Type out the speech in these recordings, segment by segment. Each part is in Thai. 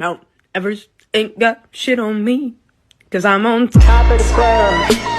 Mount Everest ain't got shit on me. Cause I'm on top of the club.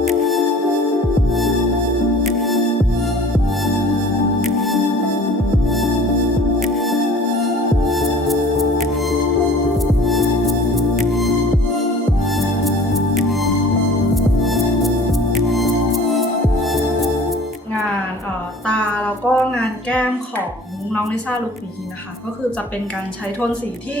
แล้วก็งานแก้มของน้องลิซ่าลุคนี้นะคะ ก็คือจะเป็นการใช้โทนสีที่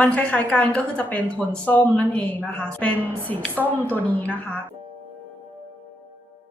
มันคล้ายๆกันก็คือจะเป็นโทนส้มนั่นเองนะคะ เป็นสีส้มตัวนี้นะคะ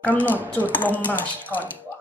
กำหนดจุดลงบลัชก่อนดีกว่า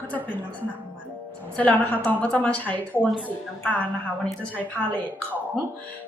ก็จะเป็นลักษณะประมาณนี้เสร็จแล้วนะคะ ตองก็จะมาใช้โทนสีน้ำตาลนะคะ วันนี้จะใช้พาเลตของ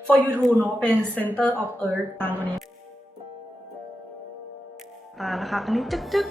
For You To เนอะเป็น Center of Earth ตาลตัวนี้ นะคะ อันนี้จึ๊กจึ๊ก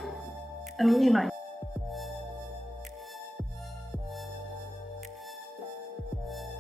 อันนี้อีกหน่อย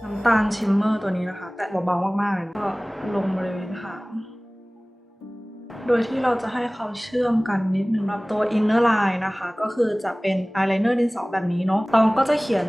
น้ำตาลชิมเมอร์ตัวนี้นะคะ แตะเบาๆมากๆเลยก็ลงบริเวณหาง โดยที่เราจะให้เขาเชื่อมกันนิดนึงสำหรับตัว inner line นะคะ ก็คือจะเป็น eyeliner ดินสอแบบนี้เนาะตองก็จะเขียน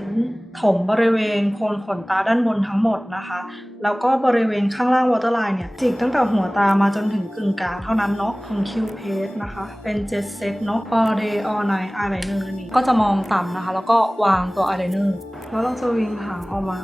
ถมบริเวณโคนขนตาด้านบนทั้งหมดนะคะ แล้วก็บริเวณข้างล่าง waterline เนี่ยจิกตั้งแต่หัวตามาจนถึงกึ่งกลางเท่านั้นเนาะของ Q Paste นะคะ เป็น jet set เนาะ all day all night eyeliner นั่ก็จะมองต่ำนะคะ แล้วก็วางตัว eyeliner แล้วเราจะวิงหางออกมา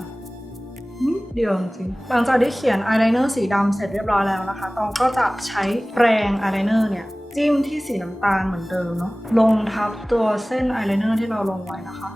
นิดเดียวจริงหลังจากที่เขียนอายไลเนอร์สีดำเสร็จเรียบร้อยแล้วนะคะ ตองก็จะใช้แปรงอายไลเนอร์เนี่ยจิ้มที่สีน้ำตาลเหมือนเดิมเนาะลงทับตัวเส้นอายไลเนอร์ที่เราลงไว้นะคะ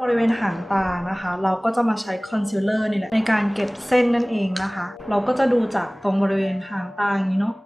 บริเวณหางตานะคะ เราก็จะมาใช้คอนซีลเลอร์นี่แหละในการเก็บเส้นนั่นเองนะคะ เราก็จะดูจากตรงบริเวณหางตาอย่างนี้เนาะ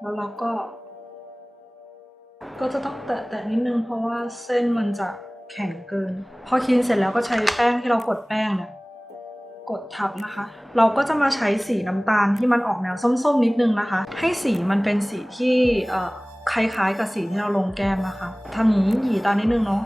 แล้วเราก็ ก็จะต้องแตะๆนิดนึงเพราะว่าเส้นมันจะ แข็งเกิน พอคินเสร็จแล้วก็ใช้แป้งที่เรากดแป้งเนี่ยกดทับนะคะ เราก็จะมาใช้สีน้ำตาลที่มันออกแนวส้มๆนิดนึงนะคะ ให้สีมันเป็นสีที่เอ่อคล้ายๆกับสีที่เราลงแก้มนะคะทำอย่างนี้หยีตานิดนึงเนาะ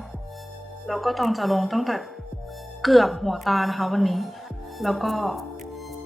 แล้วก็ต้องจะลงตั้งแต่เกือบหัวตานะคะวันนี้ แล้วก็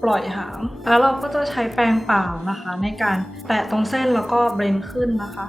ปล่อยหาง แล้วเราก็จะใช้แปรงเปล่านะคะ ในการแตะตรงเส้นแล้วก็เบรนขึ้นนะคะ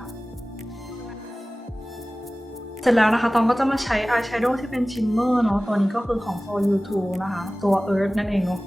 เสร็จแล้วนะคะ ตองก็จะมาใช้อายแชโดว์ที่เป็นชิมเมอร์เนาะ ตัวนี้ก็คือของ For You To นะคะ ตัว Earth นั่นเองเนาะ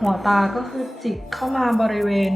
หัวตาก็คือจิกเข้ามาบริเวณ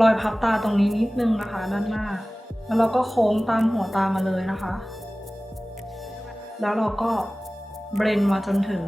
รอยพับตาตรงนี้นิดนึงนะคะ ด้านหน้า แล้วเราก็โค้งตามหัวตามาเลยนะคะ แล้วเราก็เบรนมาจนถึง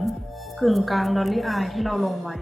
กึ่งกลางดอลลี่อายที่เราลงไว้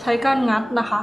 ใช้การงัดนะคะ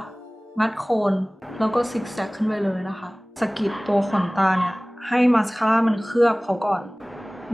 งัดโคน แล้วก็ซิกแซกขึ้นไปเลยนะคะ สกิดตัวขนตาเนี่ย ให้มาสคาร่ามันเคลือบเขาก่อน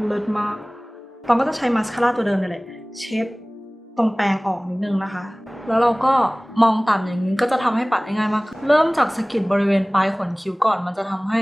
เลิศมากตองก็จะใช้มาสคาร่าตัวเดิมนี่แหละเช็ดตรงแปรงออกนิดนึงนะคะ แล้วเราก็มองต่ำอย่างนี้ก็จะทำให้ปัดได้ง่ายมาก เริ่มจากสกิดบริเวณปลายขนคิ้วก่อน มันจะทำให้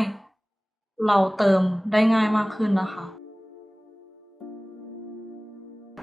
เราเติมได้ง่ายมากขึ้นนะคะ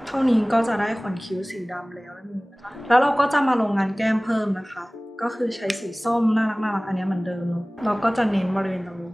เท่านี้ก็จะได้ขนคิ้วสีดำแล้วนั่นะคะ แล้วเราก็จะมาลงงานแก้มเพิ่มนะคะ ก็คือใช้สีส้มน่ารักน่ารักอันนี้เหมือนเดิมเนอะเราก็จะเน้นบริเวณตรงนี้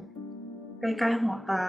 ใกล้ๆหัวตา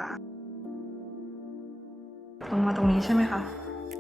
ลงมาตรงนี้ใช่ไหมคะ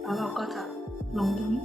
แล้วเราก็จะลงตรงนี้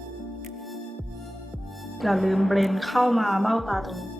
อย่าลืมเบรนเข้ามาเบ้าตาตรงนี้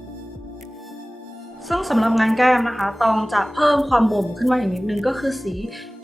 ซึ่งสำหรับงานแก้มนะคะ ตองจะเพิ่มความบ่มขึ้นมาอีกนิดนึงก็คือสี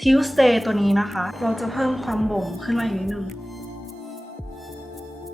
Tuesday ตัวนี้นะคะ เราจะเพิ่มความบ่มขึ้นมาอีกนิดนึง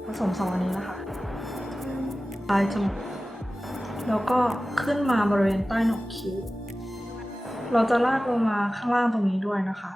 ผสมสองอันนี้นะคะ ปลายจมูก แล้วก็ขึ้นมาบริเวณใต้หนกคิ้ว เราจะลากลงมาข้างล่างตรงนี้ด้วยนะคะ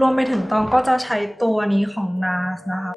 รวมไปถึงตองก็จะใช้ตัวนี้ของ NARS นะคะ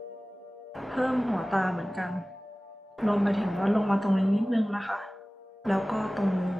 เพิ่มหัวตาเหมือนกันรวมไปถึงว่าลงมาตรงนี้นิดนึงนะคะ แล้วก็ตรงนี้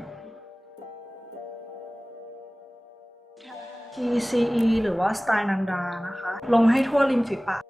TCE หรือว่าสไตล์นันดานะคะ ลงให้ทั่วริมฝีปาก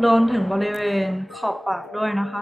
โดนถึงบริเวณขอบปากด้วยนะคะ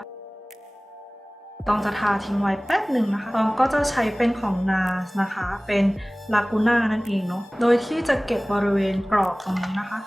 ตองจะทาทิ้งไว้แป๊บหนึ่งนะคะ ตองก็จะใช้เป็นของ NARS นะคะ เป็นลากูน่านั่นเองเนาะ โดยที่จะเก็บบริเวณกรอบตรงนี้นะคะ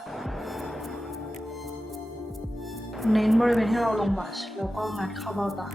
เน้นบริเวณที่เราลงบัชแล้วก็งัดเข้าเบ้าตา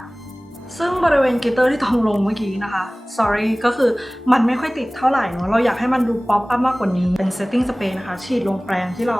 ซึ่งบริเวณกิตเตอร์ที่ตองลงเมื่อกี้นะคะ sorry ก็คือมันไม่ค่อยติดเท่าไหร่เนาะ เราอยากให้มันดูป๊อปอัพมากกว่านี้ เป็น setting spray นะคะ ฉีดลงแปรงที่เรา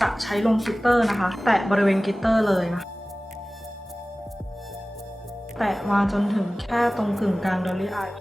จะใช้ลงกิตเตอร์นะคะ แตะบริเวณกิตเตอร์เลยนะแตะมาจนถึงแค่ตรงกึ่งกลาง dolly eye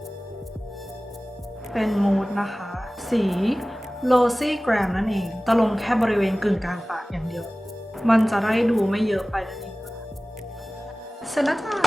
เป็นมูดนะคะ สี rosy gram นั่นเองจะลงแค่บริเวณกึ่งกลางปากอย่างเดียว มันจะได้ดูไม่เยอะไปนั่นเองค่ะเสร็จแล้วจ้า